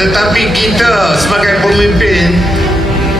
tetapi kita sebagai pemimpin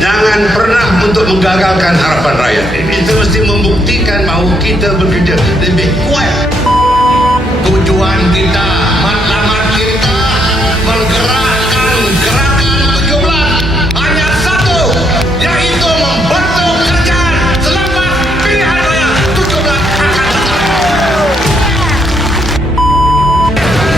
jangan pernah untuk menggagalkan harapan rakyat. Kita mesti membuktikan bahawa kita bekerja lebih kuat.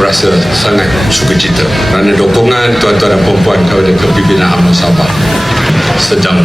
Merasa sangat suka cita kerana dokongan tuan-tuan dan perempuan kepada kepimpinan Amal Sabah sedang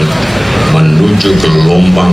menuju gelombang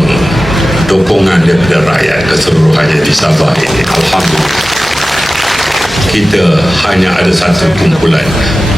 dokongan daripada rakyat keseluruhannya di Sabah ini. Alhamdulillah. Kita hanya ada satu kumpulan.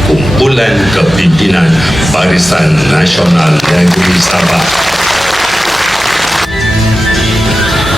Kumpulan kepimpinan Barisan Nasional Negeri Sabah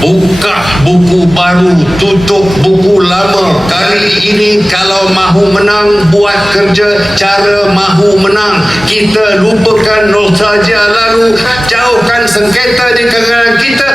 buka buku baru tutup buku lama. Kali ini kalau mahu menang buat kerja cara mahu menang. Kita lupakan nostalgia lalu jauhkan sengketa di kalangan kita.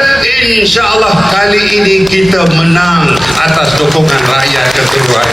Insyaallah kali ini kita menang atas dukungan rakyat keseluruhan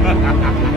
Ha ha ha!